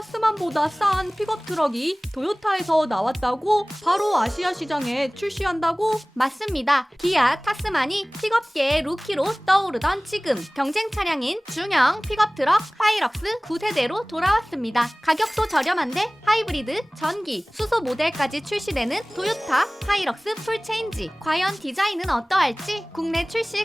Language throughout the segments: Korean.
타스만보다 싼 픽업 트럭이 도요타에서 나왔다고 바로 아시아 시장에 출시한다고? 맞습니다. 기아 타스만이 픽업계의 루키로 떠오르던 지금 경쟁 차량인 중형 픽업 트럭 하이럭스 9세대로 돌아왔습니다. 가격도 저렴한데 하이브리드, 전기, 수소 모델까지 출시되는 토요타 하이럭스 풀체인지 과연 디자인은 어떠할지 국내 출시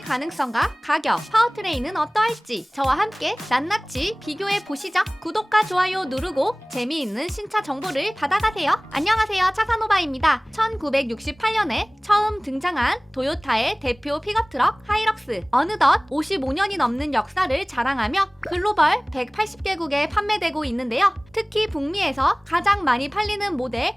가능성과 가격, 파워트레인은 어떠할지 저와 함께 낱낱이 비교해 보시죠. 구독과 좋아요 누르고 재미있는 신차 정보를 받아가세요. 안녕하세요. 차사노바입니다. 1968년에 처음 등장한 도요타의 대표 픽업 트럭 하이럭스. 어느덧 55년이 넘는 역사를 자랑하며 글로벌 180개국에 판매되고 있는데요. 특히 북미에서 가장 많이 팔리는 모델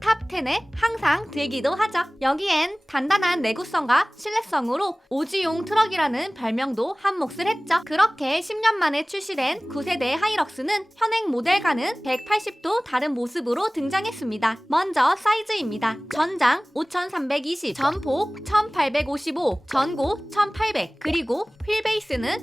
탑10에 항상 들기도 하죠. 여기엔 단단한 내구성과 신뢰성으로 오지용 트럭이라는 별명도 한 몫을 했죠. 그렇게 10년 만에 출시된 9세대 하이럭스는 현행 모델과는 180도 다른 모습으로 등장했습니다. 먼저 사이즈입니다. 전장 5320, 전폭 1855, 전고 1800, 그리고 휠베이스는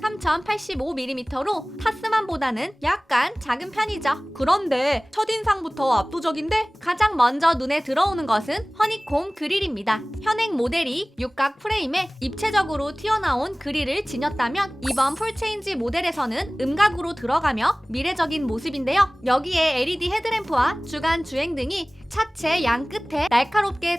3085mm로 타스만보다는 약간 작은 편이죠. 그런데 첫인상부터 압도적인데? 가장 먼저 눈에 들어오는 것은 허니콤 그릴입니다. 현행 모델이 육각 프레임에 입체적으로 튀어나온 그릴을 지녔다면 이번 풀체인지 모델에서는 음각으로 들어가며 미래적인 모습인데요. 여기에 LED 헤드램프와 주간 주행 등이 차체 양 끝에 날카롭게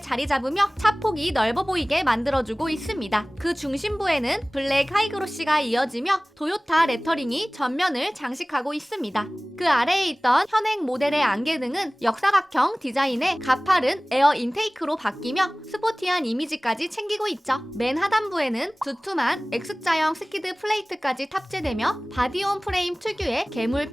자리 잡으며 차폭이 넓어 보이게 만들어주고 있습니다. 그 중심부에는 블랙 하이그로시가 이어지며 도요타 레터링이 전면을 장식하고 있습니다. 그 아래에 있던 현행 모델의 안개 등은 역사각형 디자인의 가파른 에어 인테이크로 바뀌며 스포티한 이미지까지 챙기고 있죠. 맨 하단부에는 두툼한 X자형 스키드 플레이트까지 탑재되며 바디온 프레임 특유의 개물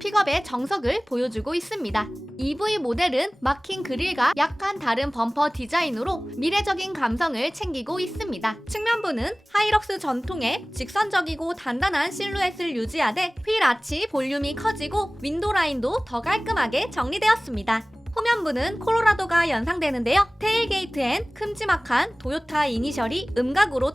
픽업의 정석을 보여주고 있습니다. EV 모델은 막힌 그릴과 약간 다른 범퍼 디자인으로 미래적인 감성을 챙기고 있습니다. 측면부는 하이럭스 전통의 직선적이고 단단한 실루엣을 유지하되 휠 아치 볼륨이 커지고 윈도 라인도 더 깔끔하게 정리되었습니다. 후면부는 콜로라도가 연상되는데요. 테일게이트엔 큼지막한 도요타 이니셜이 음각으로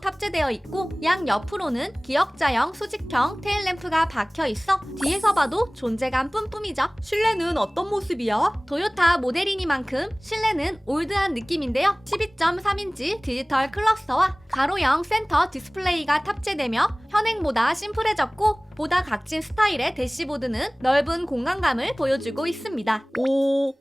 탑재되어 있고 양 옆으로는 기역자형 수직형 테일램프가 박혀 있어 뒤에서 봐도 존재감 뿜뿜이죠. 실내는 어떤 모습이야? 도요타 모델이니만큼 실내는 올드한 느낌인데요. 12.3인치 디지털 클러스터와 가로형 센터 디스플레이가 탑재되며 현행보다 심플해졌고 보다 각진 스타일의 대시보드는 넓은 공간감을 보여주고 있습니다. 오,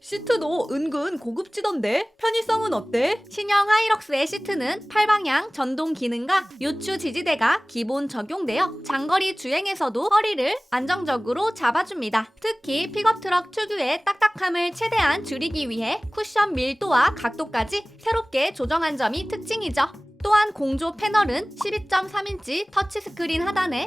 시트도 은근 고급지던데? 편의성은 어때? 신형 하이럭스의 시트는 팔방향 전동 기능과 요추 지지대가 기본 적용되어 장거리 주행에서도 허리를 안정적으로 잡아줍니다. 특히 픽업 트럭 특유의 딱딱함을 최대한 줄이기 위해 쿠션 밀도와 각도까지 새롭게 조정한 점이 특징이죠. 또한 공조 패널은 12.3인치 터치스크린 하단에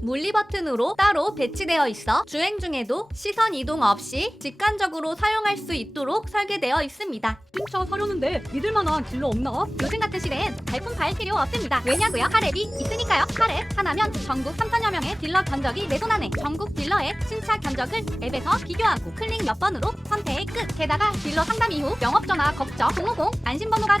물리 버튼으로 따로 배치되어 있어 주행 중에도 시선 이동 없이 직관적으로 사용할 수 있도록 설계되어 있습니다. 신차 사려는데 믿을만한 딜러 없나? 요즘 같은 시대엔 발품 발 필요 없습니다. 왜냐고요? 카랩이 있으니까요. 카랩 하나면 전국 3천여 명의 딜러 견적이 내 손 안에 전국 딜러의 신차 견적을 앱에서 비교하고 클릭 몇 번으로 선택 끝. 게다가 딜러 상담 이후 영업 전화 걱정 050 안심번호가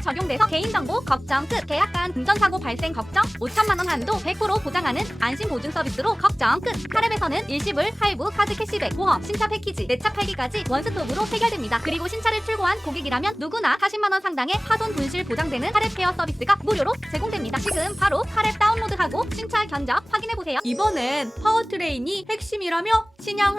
적용돼서 개인정보 걱정 끝. 계약간 운전사고 발생 걱정 5천만 원 한도 100% 보장하는 안심 보증 서비스로 걱정 끝. 카랩에서는 일시불, 할부, 카드 캐시백, 보험, 신차 패키지, 내 차 팔기까지 원스톱으로 해결됩니다. 그리고 신차를 출고한 고객이라면 누구나 40만 원 상당의 파손 분실 보장되는 카랩 케어 서비스가 무료로 제공됩니다. 지금 바로 카랩 다운로드하고 신차 견적 확인해 보세요. 이번엔 파워트레인이 핵심이라며? 신형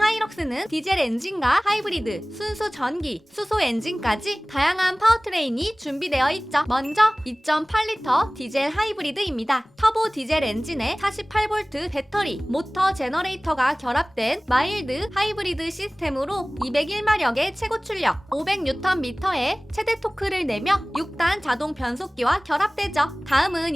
하이럭스는 디젤 엔진과 하이브리드, 순수 전기, 수소 엔진까지 다양한 파워트레인이 준비되어 있죠. 먼저 2.8리터 디젤 하이브리드입니다. 터보 디젤 엔진에 48V 배터리, 모터 제너레이터가 결합된 마일드 하이브리드 시스템으로 201마력의 최고 출력, 500Nm의 최대 토크를 내며 6단 자동 변속기와 결합되죠. 다음은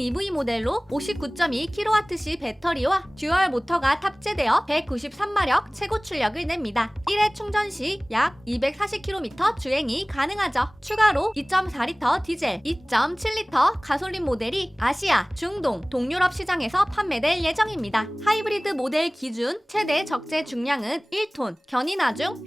EV 모델로 59.2kWh 배터리와 듀얼 모터가 탑재되어 193마력 최고 출력을 냅니다. 1회 충전 시 약 240km 주행이 가능하죠. 추가로 2.4리터 디젤, 2.7리터 가솔린 모델이 아시아, 중동, 동유럽 시장에서 판매될 예정입니다. 하이브리드 모델 기준 최대 적재 중량은 1톤, 견인하중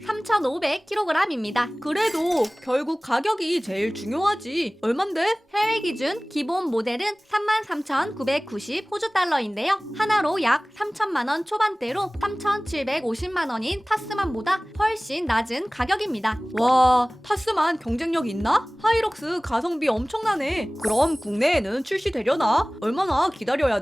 3,500kg입니다. 그래도 결국 가격이 제일 중요하지. 얼만데? 해외 기준 기본 모델은 33,990 호주 달러인데요. 하나로 약 3천만 원 초반대로 3,750만 원인 타스만보다 훨씬 낮은 가격입니다. 와, 타스만 경쟁력 있나? 하이럭스 가성비 엄청나네. 그럼 국내에는 출시 되려나? 얼마나 기다려야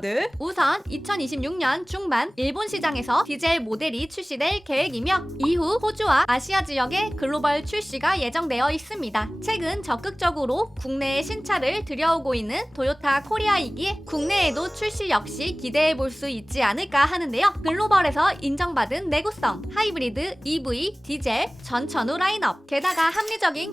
돼? 우선 2026년 중반 일본 시장에서 디젤 모델이 출시될 계획이며 이후 호주와 아시아 지역의 글로벌 출시가 예정되어 있습니다. 최근 적극적으로 국내에 신차를 들여오고 있는 토요타 코리아이기에 국내에도 출시 역시 기대해 볼 수 있지 않을까 하는데요. 글로벌에서 인정받은 내구성, 하이브리드, EV, 디젤, 전천후 라인업, 게다가 합리적인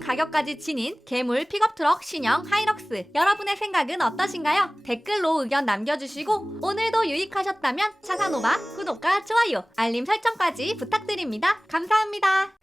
가격까지 지닌 괴물 픽업 트럭 신형 하이럭스. 여러분의 생각은 어떠신가요? 댓글로 의견 남겨주시고 오늘도 유익하셨다면 차사노바 구독과 좋아요, 알림 설정까지 부탁드립니다. 감사합니다.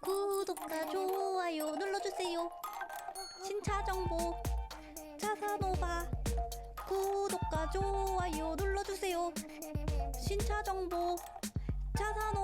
구독과 좋아요 눌러주세요. 신차 정보 차사노바 구독과 좋아요 눌러주세요. 신차 정보